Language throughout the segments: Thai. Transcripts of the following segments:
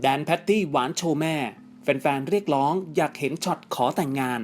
แดนแพตตี้หวานโชว์แม่ แฟนๆ เรียกร้องอยากเห็นช็อตขอแต่งงาน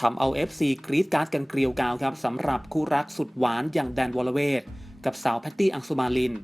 ทำเอา FC กรีดการ์ดกันเกลียวกาวครับสำหรับคู่รักสุดหวานอย่างแดนวอลเวทกับสาวแพตตี้อังสุมาลิน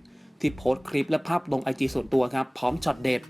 ที่โพสต์คลิปและภาพลงไอจีส่วนตัวครับ พร้อมช็อตเด็ด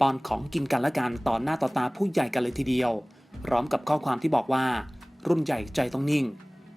ปอนของกินกันและกันต่อหน้าต่อตาผู้ใหญ่กันเลยทีเดียว พร้อมกับข้อความที่บอกว่า รุ่นใหญ่ใจต้องนิ่ง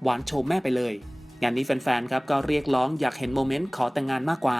หวานโชว์แม่ไปเลย งานนี้แฟนๆครับก็เรียกร้องอยากเห็นโมเมนต์ขอแต่งงานมากกว่า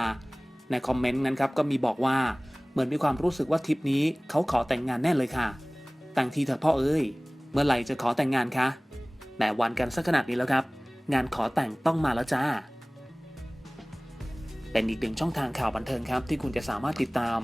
ในคอมเมนต์นั้นครับก็มีบอกว่า เหมือนมีความรู้สึกว่าทริปนี้เขาขอแต่งงานแน่เลยค่ะ แต่งทีเถอะพ่อเอ้ย เมื่อไหร่จะขอแต่งงานคะแหมวันกันสักขนาดนี้แล้วครับ งานขอแต่งต้องมาแล้วจ้า เป็นอีกหนึ่งช่องทางข่าวบันเทิงครับ ที่คุณจะสามารถติดตาม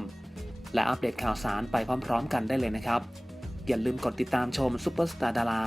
และอัปเดตข่าวสารไปพร้อม ๆ กันได้เลยนะครับ อย่าลืมกดติดตามชมซุปเปอร์สตาร์ดารา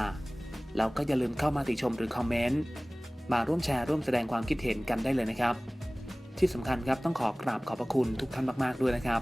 แล้วก็อย่าลืมเข้ามาติชมหรือคอมเมนต์มาร่วมแชร์ร่วมแสดงความคิดเห็นกันได้เลยนะครับ ที่สำคัญครับต้องขอกราบขอบพระคุณทุกท่านมาก ๆ ด้วยนะครับ